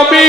আমি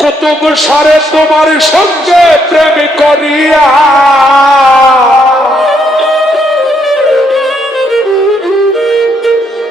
কুতুব সারে তোমার সঙ্গে প্রেম করিয়া।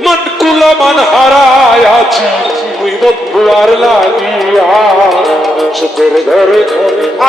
মন কুলা মন হারায় আছি তুই বন্ধু আর লাগিয়া। সুখের ঘরে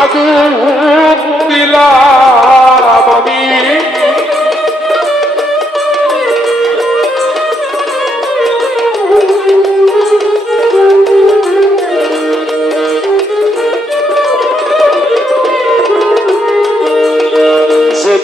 আগুন দিলাম আমি।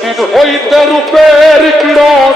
সেদিন হইতে রূপের কিরণ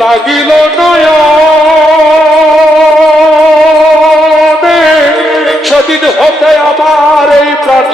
লাগিল নয়নে। সেদিন হতে আমার এই প্রাণ।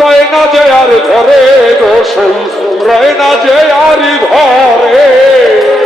রয় না যে আর ঘরে গোসল রয় না যে আর ঘরে।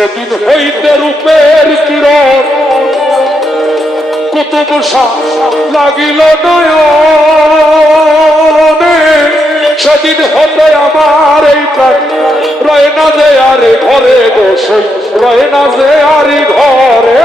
যেদিন হইতে রূপের কিরণ। কুতুব লাগিল সেদিন হতে আমার এই প্রাণ। রয় না যে আরে ঘরে বসে, রয় না যে আরে ঘরে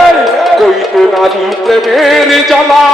কইতে নারী প্রেমের জ্বালা।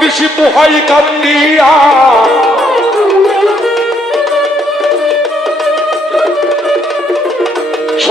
নিশি পোহাই কান্দিয়া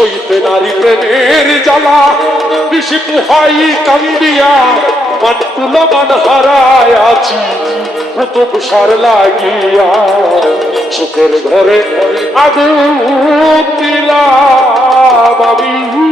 সইতে নারী প্রেমের জ্বালা বেশি পুহাই কান্দিয়া, মান তুলো হারায় আছি সার লাগিয়া। সুখের ঘরে আমি।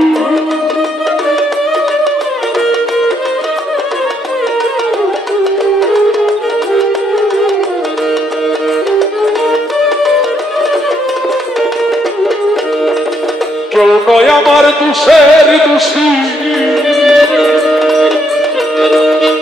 কেউ নয় আমার দুষের দুষি।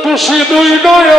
দুষি দুই নয়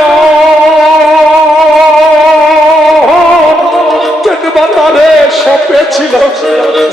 তারে সপেছিল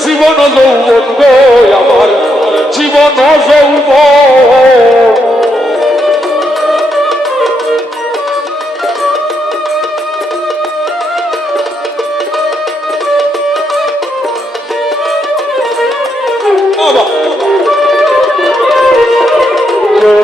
জীবন যৌবন গো আমার, জীবন যৌবন।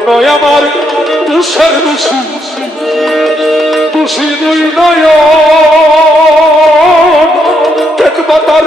নয় আমার তুষার দোষী দোষী দুই নয় দেখবা তার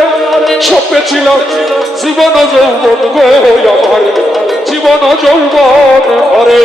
সপে ছিল জীবন যৌবন গো আমার, জীবন যৌবন ঘরে।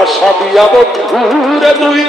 আশা দিয়া বন্ধুরে তুই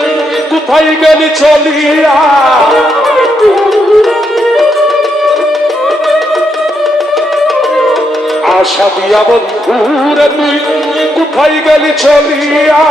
কোথায় গেলি চলিয়া? আশা দিয়া বন্ধুরে তুই কোথায় গেলি চলিয়া,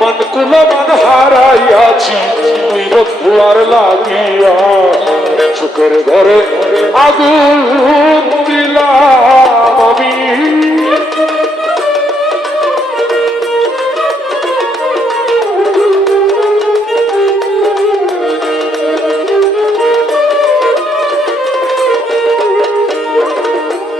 মন কুল মন হারাইয়াছি তুই বন্ধু আর লাগিয়া। সুখের ঘরে আগুন দিলাম আমি।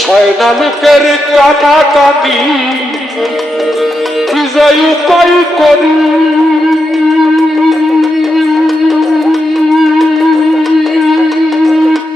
ছয় না লোকের কানা কানি, বিজয় উপায় করি।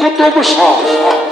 কুতুব শাহ,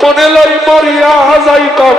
মনে লই মরিয়া যাইতাম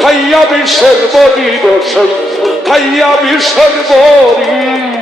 খাইয়া বিশ্বের বলি বসই খাইয়া বিশ্বের বলি।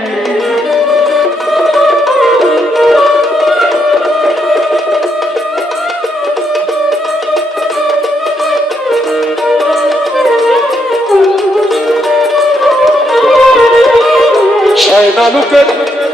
ছয় না লোকের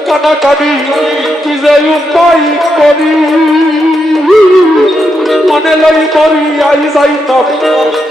কানা কানি বিজয় উপায় করি? মনে লই মরি আই যাইতাম,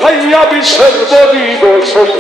খাইয়া বিশ্বের বলি বসই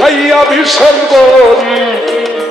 খাইয়া বিশ্বের বলি।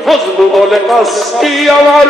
ফজলু বলে কাজ কি আমার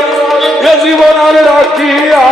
এ জীবন আর রাখিয়া।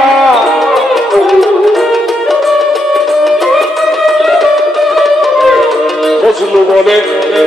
ফজলু বলে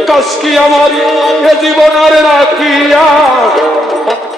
কাজ কি আমার এ জীবন আর রাখিয়া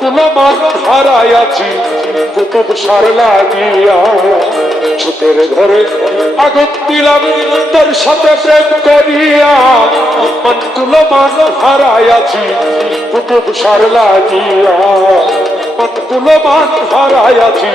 তুলো মান হারাই আছি কুতুব সার লাগিয়া। সুতের ঘরে আগুন দিলাম তোর সাথে প্রেম করিয়া মনকুল মান হারাইয়াছি, কুতুব সার লাগিয়া। মনকুল মান হারাইয়াছি,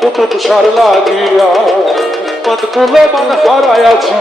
কুতুব সার লাগিয়া। মনকুল মান হারাইয়াছি।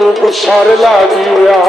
কুতুব সার লাগিয়া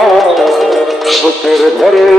সুতের ঘরে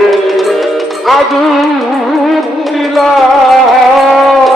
আগুন দিলাম।